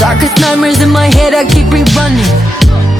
darkest nightmares in my head I keep rerunning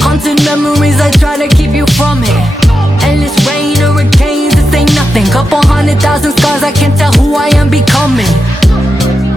Haunted memories I try to keep you from it. Endless rain, hurricanes, this ain't nothing. Couple hundred thousand scars, I can't tell who I am becoming.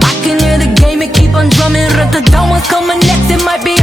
I can hear the game, it keep on drumming. Run the down what's coming next, it might be